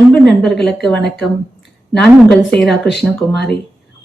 அன்பு நண்பர்களுக்கு வணக்கம். நான் உங்கள் சேரா கிருஷ்ணகுமாரி.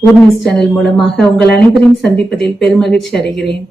ஊர் நியூஸ் சேனல் மூலமாக உங்கள் அனைவரையும் சந்திப்பதில் பெருமகிழ்ச்சி அடைகிறேன்.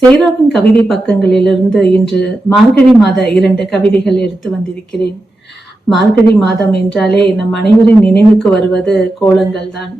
சேராவின் கவிதை பக்கங்களிலிருந்து இன்று மார்கழி மாத இரண்டு கவிதைகள் எடுத்து வந்திருக்கிறேன். மார்கழி மாதம் என்றாலே நம் அனைவரின் நினைவுக்கு வருவது கோலங்கள் தான்.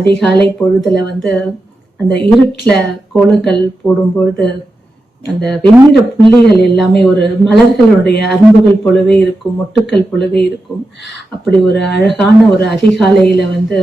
அதிகாலை பொழுதுல வந்து அந்த இருட்டில் கோலங்கள் போடும்பொழுது அந்த வெண்ணிற புள்ளிகள் எல்லாமே ஒரு மலர்களுடைய அரும்புகள் போலவே இருக்கும் மொட்டுக்கள் போலவே இருக்கும். அப்படி ஒரு அழகான ஒரு அதிகாலையில வந்து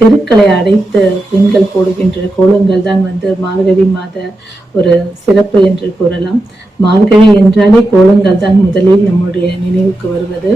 தெருக்களை அடைத்து பெண்கள் போடுகின்ற கோலங்கள் தான் வந்து மார்கழி மாத ஒரு சிறப்பு என்று கூறலாம். மார்கழி என்றாலே கோலங்கள் தான் முதலில் நம்முடைய நினைவுக்கு வருவது.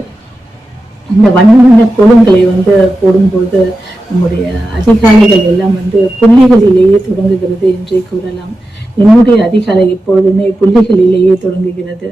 இந்த வண்ண வண்ண கோலங்களை வந்து போடும்போது நம்முடைய அதிகாலைகள் எல்லாம் வந்து புள்ளிகளிலேயே தொடங்குகிறது என்றே கூறலாம். என்னுடைய அதிகாலை எப்பொழுதுமே புள்ளிகளிலேயே தொடங்குகிறது.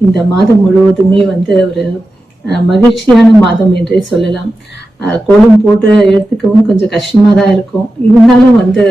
இந்த மாதம் முழுவதுமே வந்து ஒரு மகிழ்ச்சியான மாதம் என்றே சொல்லலாம். கோலம் போட்டு எடுத்துக்கவும் கொஞ்சம் கஷ்டமா தான் இருக்கும். இருந்தாலும் வந்து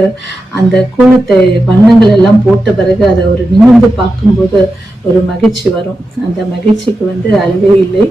அந்த கோலத்தை வண்ணங்கள் எல்லாம் போட்ட பிறகு அதை ஒரு நிமிர்ந்து பார்க்கும்போது ஒரு மகிழ்ச்சி வரும். அந்த மகிழ்ச்சிக்கு வந்து அளவே இல்லை.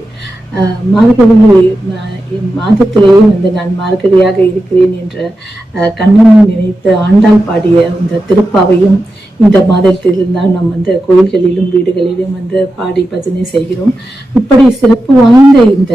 மார்கழி மாதத்திலேயே வந்து நான் மார்கழியாக இருக்கிறேன் என்ற அஹ், கண்ணனை நினைத்து ஆண்டாள் பாடிய இந்த திருப்பாவையும் இந்த மாதத்தில் தான் நாம் வந்து கோயில்களிலும் வீடுகளிலும் வந்து பாடி பஜனை செய்கிறோம். இப்படி சிறப்பு வாய்ந்த இந்த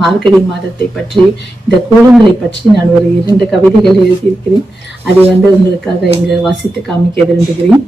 மார்கழி மாதத்தை பற்றி இந்த கோலங்களை பற்றி நான் ஒரு இரண்டு கவிதைகள் எழுதியிருக்கிறேன். அதை வந்து உங்களுக்காக இங்கு வாசித்து காமிக்க விரும்புகிறேன்.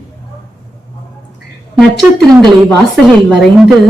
நட்சத்திரங்களை வாசலில் வரைந்து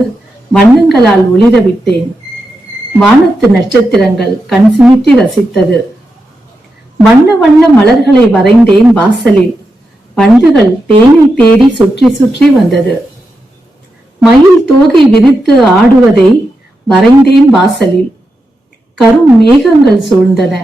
வண்ணங்களால் ஒளிர விட்டேன். வானத்து நட்சத்திரங்கள் கண் சிமிட்டி ரசித்தது. வண்ண வண்ண மலர்களை வரைந்தேன் வாசலில். பண்டுகள் தேனை தேடி சுற்றி சுற்றி வந்தது. மயில் தோகை விரித்து ஆடுவதை வரைந்தேன் வாசலில். கரும் மேகங்கள் சூழ்ந்தன.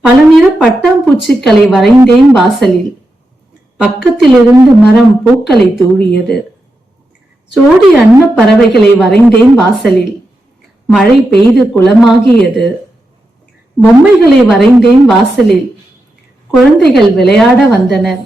பல நிற பட்டாம்பூச்சிகளை வரைந்தேன் வாசலில். பக்கத்திலிருந்து மரம் பூக்களை தூவியது. சோடி அன்ன பறவைகளை வரைந்தேன் வாசலில். மழை பெய்து குளமாகியது. பொம்மைகளை வரைந்தேன் வாசலில். குழந்தைகள் விளையாட வந்தனர்.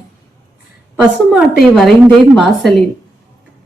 பசுமாட்டை வரைந்தேன் வாசலில்.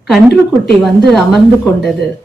கன்றுக்குட்டி வந்து அமர்ந்து கொண்டது.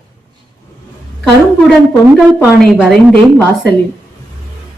கரும்புடன் பொங்கல் பானை வரைந்தேன் வாசலில்.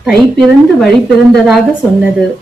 தை பிறந்து வழி பிறந்ததாக சொன்னது.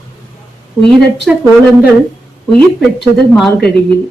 உயிரற்ற கோலங்கள் உயிர் பெற்றது மார்கழியில்.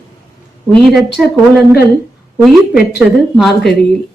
உயிரற்ற கோலங்கள் உயிர் பெற்றது மார்கழியில்.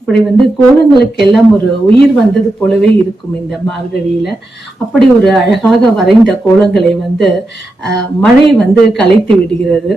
அப்படி வந்து கோலங்களுக்கு எல்லாம் ஒரு உயிர் வந்தது போலவே இருக்கும் இந்த மார்கழியில. அப்படி ஒரு அழகாக வரைந்த கோலங்களை வந்து மழை வந்து கலைத்து விடுகிறது.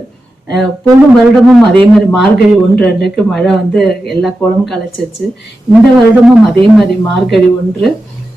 போன வருடமும் அதே மாதிரி மார்கழி ஒன்று அன்றைக்கு மழை வந்து எல்லா கோலம் கலைச்சிச்சு இந்த வருடமும் அதே மாதிரி மார்கழி ஒன்று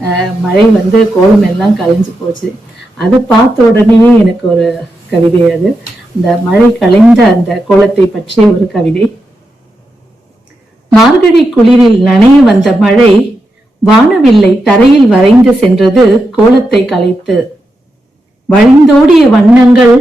ஆஹ், மழை வந்து கோலம் எல்லாம் கலைஞ்சு போச்சு. அது பார்த்த உடனேயே எனக்கு ஒரு கவிதை அது. இந்த மழை கலைந்த அந்த கோலத்தை பற்றிய ஒரு கவிதை. மார்கழி குளிரில் நனைய வந்த மழை வானவில்லை தரையில் வரைந்து சென்றது கோலத்தை கலைத்து வழிந்தோடிய வண்ணங்கள்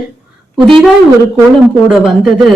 புதிதாய் ஒரு கோலம் போட வந்தது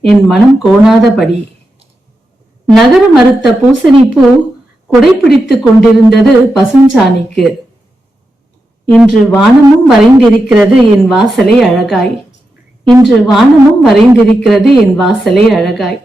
என் மனம் கோணாதபடி. நகர மறுத்த பூசணி பூ குடைப்பிடித்து கொண்டிருந்தது பசுஞ்சாணிக்கு. இன்று வானமும் வரைந்திருக்கிறது என் வாசலை அழகாய். இன்று வானமும் வரைந்திருக்கிறது என் வாசலை அழகாய்.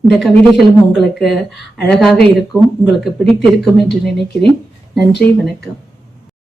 இந்த கவிதைகளும் உங்களுக்கு அழகாக இருக்கும் உங்களுக்கு பிடித்திருக்கும் என்று நினைக்கிறேன். நன்றி வணக்கம்.